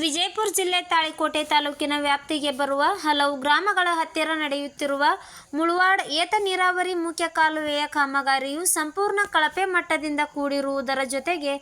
ವಿಜಯಪುರ ಜಿಲ್ಲೆ ತಾಳಿಕೋಟೆ ತಾಲೂಕಿನ ವ್ಯಾಪ್ತಿಗೆ ಬರುವ ಹಲವು ಗ್ರಾಮಗಳ ಹತ್ತಿರ ನಡೆಯುತ್ತಿರುವ ಮುಳವಾಡ್ ಏತ ನೀರಾವರಿ ಮುಖ್ಯ ಕಾಲುವೆಯ ಕಾಮಗಾರಿಯು ಸಂಪೂರ್ಣ ಕಳಪೆ ಮಟ್ಟದಿಂದ ಕೂಡಿರುವುದರ ಜೊತೆಗೆ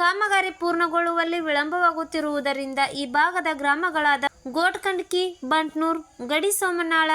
ಕಾಮಗಾರಿ ಪೂರ್ಣಗೊಳ್ಳುವಲ್ಲಿ ವಿಳಂಬವಾಗುತ್ತಿರುವುದರಿಂದ ಈ ಭಾಗದ ಗ್ರಾಮಗಳಾದ ಗೋಟ್ಕಂಡ್ಕಿ ಬಂಟ್ನೂರ್, ಗಡಿ ಸೋಮನಾಳ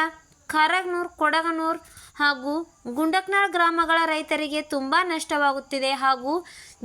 ಖಾರಗ್ನೂರ್ ಕೊಡಗನೂರ್ ಹಾಗೂ ಗುಂಡಕ್ನಾಳ್ ಗ್ರಾಮಗಳ ರೈತರಿಗೆ ತುಂಬ ನಷ್ಟವಾಗುತ್ತಿದೆ ಹಾಗೂ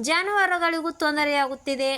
ಜಾನುವಾರುಗಳಿಗೂ ತೊಂದರೆಯಾಗುತ್ತಿದೆ.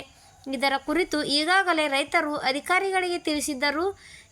ಇದರ ಕುರಿತು ಈಗಾಗಲೇ ರೈತರು ಅಧಿಕಾರಿಗಳಿಗೆ ತಿಳಿಸಿದ್ದರೂ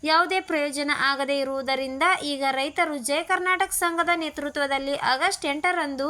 ಯಾವುದೇ ಪ್ರಯೋಜನ ಆಗದೇ ಇರುವುದರಿಂದ ಈಗ ರೈತರು ಜಯ ಕರ್ನಾಟಕ ಸಂಘದ ನೇತೃತ್ವದಲ್ಲಿ ಆಗಸ್ಟ್ ಎಂಟರಂದು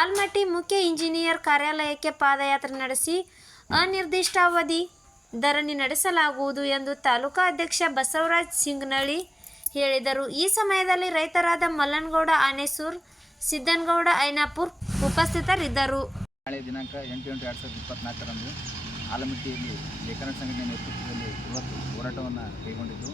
ಆಲ್ಮಟ್ಟಿ ಮುಖ್ಯ ಇಂಜಿನಿಯರ್ ಕಾರ್ಯಾಲಯಕ್ಕೆ ಪಾದಯಾತ್ರೆ ನಡೆಸಿ ಅನಿರ್ದಿಷ್ಟಾವಧಿ ಧರಣಿ ನಡೆಸಲಾಗುವುದು ಎಂದು ತಾಲೂಕಾ ಅಧ್ಯಕ್ಷ ಬಸವರಾಜ್ ಸಿಂಗ್ನಳ್ಳಿ ಹೇಳಿದರು. ಈ ಸಮಯದಲ್ಲಿ ರೈತರಾದ ಮಲ್ಲನಗೌಡ, ಆನೇಸೂರ್, ಸಿದ್ದನಗೌಡ, ಐನಾಪುರ್ ಉಪಸ್ಥಿತರಿದ್ದರು. ನಾಳೆ ದಿನಾಂಕ ಎಂಟು ಎಂಟು ಎರಡು ಸಾವಿರದ ಇಪ್ಪತ್ನಾಲ್ಕರಂದು ಆಲಮಟ್ಟಿಯಲ್ಲಿ ಲೇಖನ ಸಂಘಟನೆ ನೇತೃತ್ವದಲ್ಲಿ ಇವತ್ತು ಹೋರಾಟವನ್ನು ಕೈಗೊಂಡಿದ್ದು.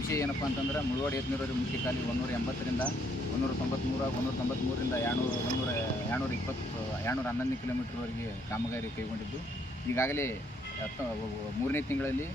ವಿಷಯ ಏನಪ್ಪ ಅಂತಂದ್ರೆ, ಮುಳುವಾಡಿ ಯತ್ನೂರವರೆಗೆ ಮುಖ್ಯ ಖಾಲಿ ಒನ್ನೂರ ಎಂಬತ್ತರಿಂದ ಒಂದೂರ ತೊಂಬತ್ತ್ಮೂರ ಒಂದೂರ ತೊಂಬತ್ತ್ಮೂರರಿಂದ ಎರಡುನೂರ ಒಂದೂರ ಎರಡುನೂರ ಇಪ್ಪತ್ತು ಎರಡುನೂರ ಹನ್ನೊಂದು ಕಿಲೋಮೀಟರ್ವರೆಗೆ ಕಾಮಗಾರಿ ಕೈಗೊಂಡಿದ್ದು. ಈಗಾಗಲೇ ಹತ್ತ, ಮೂರನೇ ತಿಂಗಳಲ್ಲಿ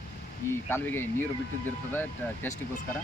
ಈ ಕಾಲುವೆಗೆ ನೀರು ಬಿಟ್ಟಿದ್ದಿರ್ತದೆ. ಟೆಸ್ಟಿಗೋಸ್ಕರ.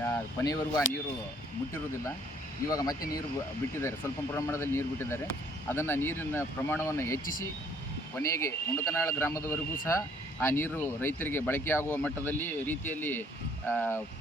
ಯಾ ಕೊನೆಯವರೆಗೂ ಆ ನೀರು ಮುಟ್ಟಿರುವುದಿಲ್ಲ. ಇವಾಗ ಮತ್ತೆ ನೀರು ಬಿಟ್ಟಿದ್ದಾರೆ. ಸ್ವಲ್ಪ ಪ್ರಮಾಣದಲ್ಲಿ ನೀರು ಬಿಟ್ಟಿದ್ದಾರೆ. ಅದನ್ನು ನೀರಿನ ಪ್ರಮಾಣವನ್ನು ಹೆಚ್ಚಿಸಿ ಕೊನೆಗೆ ಮುಂಡಕನಾಳ ಗ್ರಾಮದವರೆಗೂ ಸಹ ಆ ನೀರು ರೈತರಿಗೆ ಬಳಕೆಯಾಗುವ ಮಟ್ಟದಲ್ಲಿ ರೀತಿಯಲ್ಲಿ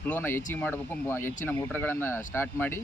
ಫ್ಲೋನ ಹೆಚ್ಚಿಗೆ ಮಾಡಬೇಕು ಹೆಚ್ಚಿನ ಮೋಟ್ರ್ಗಳನ್ನು ಸ್ಟಾರ್ಟ್ ಮಾಡಿ,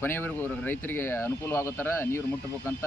ಕೊನೆಯವರೆಗೂ ರೈತರಿಗೆ ಅನುಕೂಲವಾಗೋ ಥರ ನೀರು ಮುಟ್ಟಬೇಕಂತ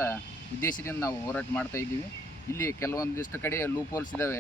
ಉದ್ದೇಶದಿಂದ ನಾವು ಹೋರಾಟ ಮಾಡ್ತಾ ಇದ್ದೀವಿ. ಇಲ್ಲಿ ಕೆಲವೊಂದಿಷ್ಟು ಕಡೆ ಲೂಪ್ ಹೋಲ್ಸ್ ಇದ್ದಾವೆ.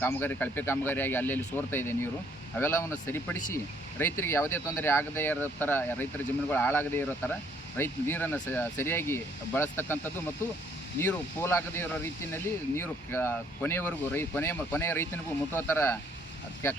ಕಾಮಗಾರಿ, ಕಳಪೆ ಕಾಮಗಾರಿಯಾಗಿ ಅಲ್ಲಲ್ಲಿ ಸೋರ್ತಾ ಇದೆ ನೀರು. ಅವೆಲ್ಲವನ್ನು ಸರಿಪಡಿಸಿ ರೈತರಿಗೆ ಯಾವುದೇ ತೊಂದರೆ ಆಗದೇ ಇರೋ ಥರ, ರೈತರ ಜಮೀನುಗಳು ಹಾಳಾಗದೇ ಇರೋ ಥರ ರೈತ ನೀರನ್ನು ಸರಿಯಾಗಿ ಬಳಸ್ತಕ್ಕಂಥದ್ದು ಮತ್ತು ನೀರು ಪೋಲಾಗದೇ ಇರೋ ರೀತಿಯಲ್ಲಿ ನೀರು ಕೊನೆಯವರೆಗೂ ರೈ ಕೊನೆ ಕೊನೆಯ ರೈತನಿಗೂ ಮುಟ್ಟೋ ಥರ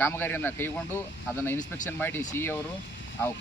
ಕಾಮಗಾರಿಯನ್ನು ಕೈಗೊಂಡು ಅದನ್ನು ಇನ್ಸ್ಪೆಕ್ಷನ್ ಮಾಡಿ ಸಿ ಅವರು ಅವು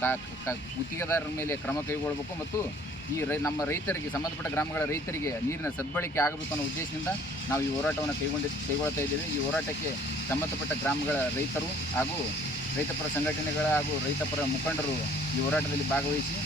ಗುತ್ತಿಗೆದಾರರ ಮೇಲೆ ಕ್ರಮ ಕೈಗೊಳ್ಳಬೇಕು ಮತ್ತು ಈ ರೈ ನಮ್ಮ ರೈತರಿಗೆ, ಸಂಬಂಧಪಟ್ಟ ಗ್ರಾಮಗಳ ರೈತರಿಗೆ ನೀರಿನ ಸದ್ಬಳಕೆ ಆಗಬೇಕು ಅನ್ನೋ ಉದ್ದೇಶದಿಂದ ನಾವು ಈ ಹೋರಾಟವನ್ನು ಕೈಗೊಂಡಿ ಕೈಗೊಳ್ತಾ ಇದ್ದೇವೆ. ಈ ಹೋರಾಟಕ್ಕೆ ಸಂಬಂಧಪಟ್ಟ ಗ್ರಾಮಗಳ ರೈತರು ಹಾಗೂ ರೈತಪರ ಸಂಘಟನೆಗಳ ಹಾಗೂ ರೈತಪರ ಮುಖಂಡರು ಈ ಹೋರಾಟದಲ್ಲಿ ಭಾಗವಹಿಸಿ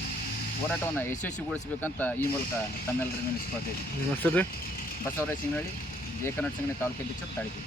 ಹೋರಾಟವನ್ನು ಯಶಸ್ವಿಗೊಳಿಸಬೇಕಂತ ಈ ಮೂಲಕ ತಮ್ಮೆಲ್ಲರಿಗೂ ನೆನೆಸ್ಕೊಳ್ತಾ ಇದ್ದೀನಿ ಬಸವರಾಜ ಸಿಂಗನಹಳ್ಳಿ ಜಯ ಕನ್ನಡ ಸಂಘಟನೆ ತಾಲೂಕು ಅಧ್ಯಕ್ಷರು ತಾಳಿಕೆ